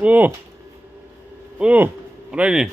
โอ้โอ้อะไรนี่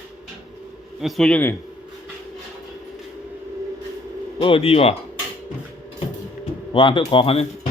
มันสวยจังนี่เออดีว่ะวางเถอะของเขานี่ทำ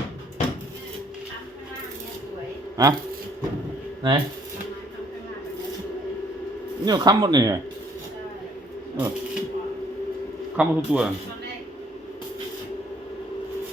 ข้างล่างเนี่ยสวยฮะไหนทำข้างล่างแบบนี้สวยเนี่ยค้ำหมดนี่ไงใช่เออค้ำหมดทุกตัวน่ะตอนแรก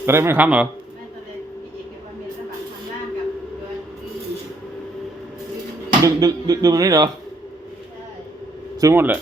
ตอนแรกไม่ค้ำเหรอ แม่ตอนแรกพี่เอกแกว่ามีระหว่างทำล่างกับตัว ดึงดึงดึงดึงดึงแบบนี้เหรอใช่ซื้อหมดแหละ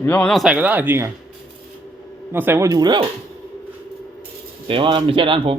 ไม่ต้องไม่ต้องใส่ก็ได้จริงอะต้องใส่ว่าอยู่แล้ว แต่ว่าไม่ใช่ร้านผม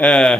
เออ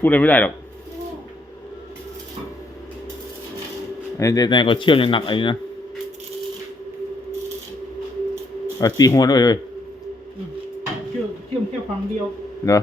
พูดอะไรไม่ได้หรอกไอ้เด็กๆก็เชี่ยวยังหนักไอ้นี่นะเอาตีหัวด้วยเลยเชื่อเชื่อมแค่ฝั่งเดียว เหรอ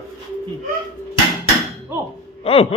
โอ้โอ้โห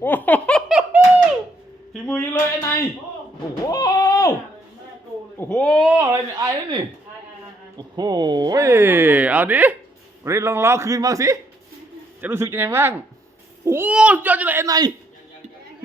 โอ้โหฝีมือยังเลยไอ้นายโอ้โอ้โหแม่โตเลยโอ้โหอะไรเนี่ยไอ้นี่นี่ไอ้ไอ้ไอ้ไอ้โอ้โหเอาดิวันนี้ลองล้อคืนบ้างสิจะรู้สึกยังไงบ้างโอ้โหยอดจังเลยไอ้นาย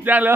ยังเหรอ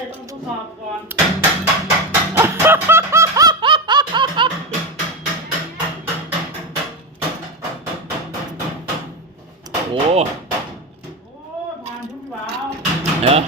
เฮ้ยต้องทดสอบก่อนโอ้โอ้ยผ่านทุกสาวเดี๋ยว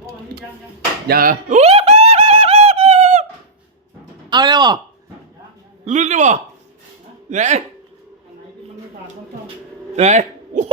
โอ้ยนี่ยังยังยังเหรอเอาแล้วบ่ยังยังลุ้นได้บ่ไหนอันไหนที่มันไม่ผ่านก็ต้องไหนโอ้โห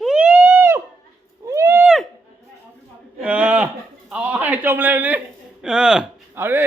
โอ้โหเออเอาให้จมเลยนี่เออ เอาดิ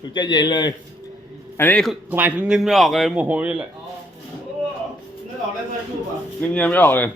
ถูกใจเย็นเลย อันนี้คือหมายถึงเงินไม่ออกเลยโมโหนี่แหละโอ้เลือดออกแล้วเลือดยุบอะเงินยังไม่ออกเลย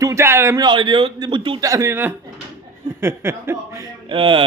จุจ้าอะไรไม่ออกเลยเดี๋ยวมึงจุจ้าทีนะน้ำออกไปแล้วเออ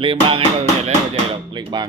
เล็กบางไงก็เห็นแล้วก็ใจหรอกเล็กบาง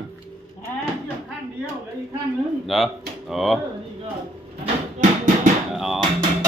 อ่าเทียบข้างเดียวแล้วอีกข้างนึงเนาะอ๋อเออนี่ก็อั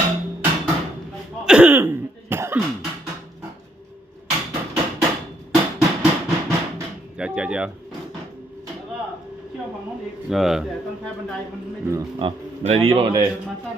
เดี๋ยวเดี๋ยวเดี๋ยวแล้วก็เชื่อมฝั่งโน้นอีกเออแต่ต้องใช้บันไดมันไม่อืดีมเอ๋อมันได้ดีป่ะมันเลยดิมาสั้น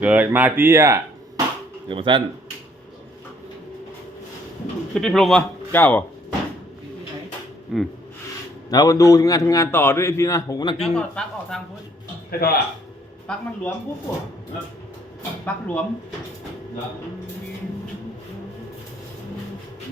เกิดมาเตี้ยเกิดมาสั้นพี่พี่พรหมวะเก้าอะที่ไหนอืมแล้วมันดูทำงานทำงานต่อด้วยไอ้พี่นะผมก็นั่งแล้กิวนก็ปลั๊กออกทางพุทธใช่เท่าอะปลั๊กมันหลวมปุ๊บปุ๊บ ปลั๊กหลวมเนาะ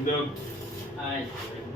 เดิมไอ้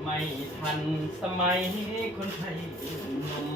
ไม่ทันสมัยคนไทยหนุ่ม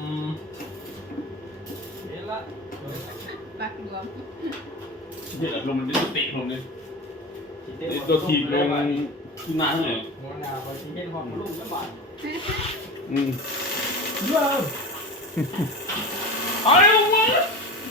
เห็นละปักรวมเดี๋ยวลมมันจะเตะผมเลยตัวทีมลงขึ้นมาเท่าไหร่หัวหน้าพอที่เห็นห้องลูกแล้วบาดอืมเยอะเอาเลยมึงมึง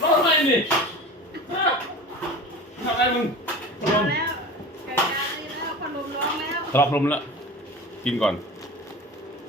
รอทำไมนี่ฮะทำ อะไรมึงเอาแล้วเกิดการนี้แล้วพอลมร้องแล้วทะเลาะลมแล้ว กินก่อน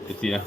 สิบสี่นะ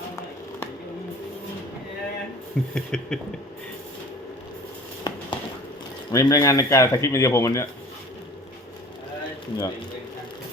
ไม่ไม่ได้งานในการถ่ายคลิปวิดีโอผมวันเนี้ย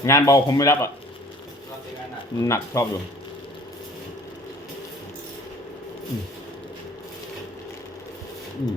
งานเบาผมไม่รับอะเราเป็นงานหนักมันหนักชอบอยู่อืมอืม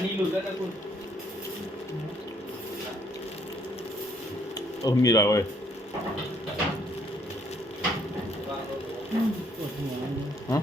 นนี้หลุดแล้วนะคุณเออมีอะไรเว้ยปวดหัวฮะ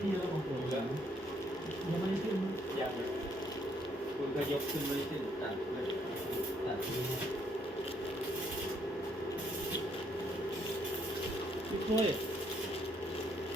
พี่แล้วปวดหัวยังไม่ได้ขึ้นอย่างคุณก็ยกขึ้นไม่ขึ้นตัดเลยตัดทิ้งช่วย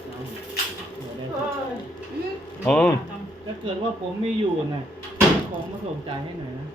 น้ำหัวได้อืมโอ้ ถ้าเกิดว่าผมไม่อยู่น่ะของมาส่งจ่ายให้หน่อยนะ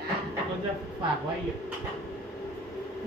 จ้าคนจะฝากไว้อยู่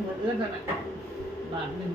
เหมือนเอื้อนนั่นแหละบาทหนึ่ง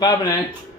กล้าไปไหน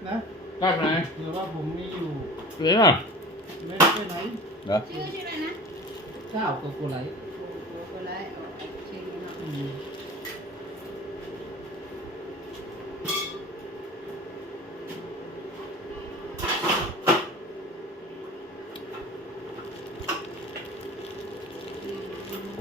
นะกล้าไปไหนหรือว่าผมมีอยู่เสียอะไม่ได้ไปไหนเหรอชื่อชื่ออะไรนะเจ้ากับกุไหลโอ้โหคนไรเอาชื่อนี้เนาะ อืม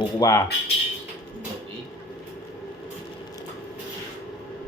โกโกวา โดยอีก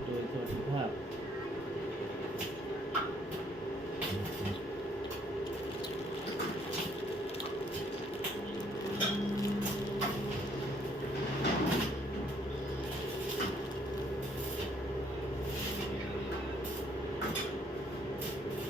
โดยสวัสดิภาพ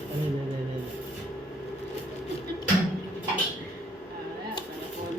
อันนี้เลยเลยเลย เอาแล้วแต่ละคน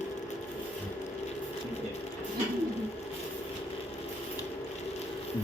ฮ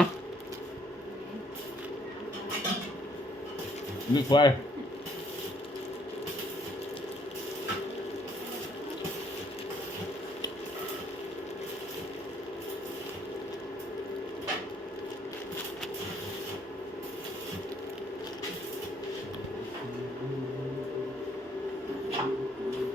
ะนึกไฟ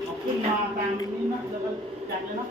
เอาขึ้น มาตามนี้นะแล้วก็จัดเลยเนาะ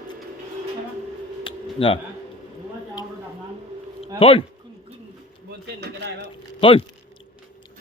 ใช่ไหมเนี่ยหรือว่าจะเอาระดับนั้นทนขึ้นขึ้นบนเส้นเลยก็ได้แล้วทน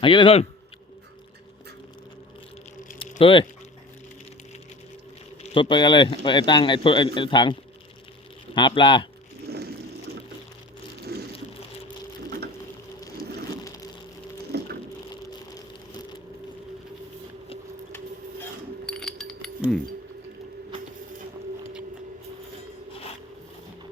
อันนี้เลยทนเฮ้ยทนไปอะไรไปไอ้ตั้งไอ้ทนไอ้ไอ้ถังหาปลา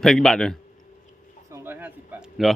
เพลงกี่บาทเนี่ยสองร้อยห้าสิบบาทเหรอ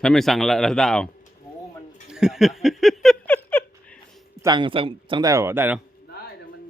ถ้าไม่สั่งลาซาด้าเอา โอ้มันไม่เอามาสั่งสั่งสั่งได้ป่ะได้เนาะ ได้แต่มัน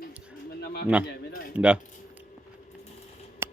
มันนำมาน่ะใหญ่ไม่ได้เดี๋ยว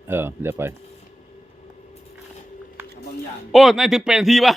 เออเดี๋ยวไปบางอย่างโอ้นายถึงเป็นทีปะ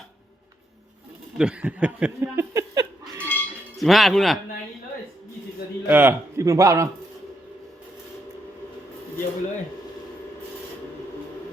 สิบห้าคุณอะ ในนี้เลยยี่สิบนาทีเลยเออที่คุณภาพเนาะเดียวไปเลย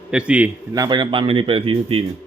เอฟซีนั่งไปน้ำปันไม่นี่เป็นนาทีสักทีนึง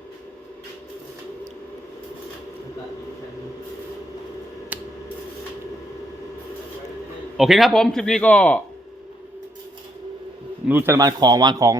โอเคครับผมคลิปนี้ก็มนุษย์ธนบันของวางของ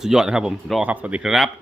สุดยอดนะครับผม รอครับ สวัสดีครับ